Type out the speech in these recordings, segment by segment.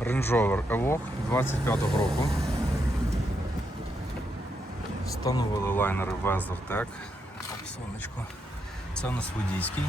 Range Rover Evoque 25-го року. Встановили лайнери. Оп, Сонечко. Це у нас водійський.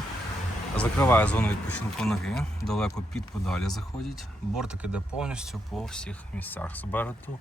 Закриває зону відпочинку ноги, далеко під педалі заходять. Бортик іде повністю по всіх місцях спереду,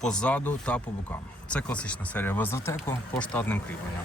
позаду та по бокам. Це класична серія WeatherTech по штатним кріпленням.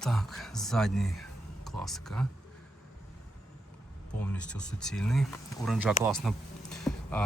Так, задній класика. Повністю суцільний. Оранжа класна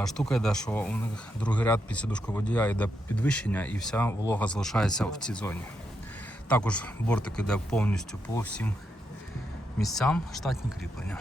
штука йде, що у них другий ряд під сідушку водія йде підвищення і вся волога залишається в цій зоні. Також бортик йде повністю по всім місцям штатні кріплення.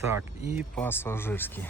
Так, і пасажирський.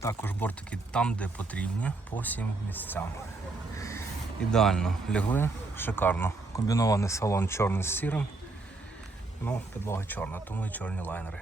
Також бортики там, де потрібні, по всім місцям. Ідеально лягли, шикарно. Комбінований салон чорний з сірим. Ну, підлога чорна, тому і чорні лайнери.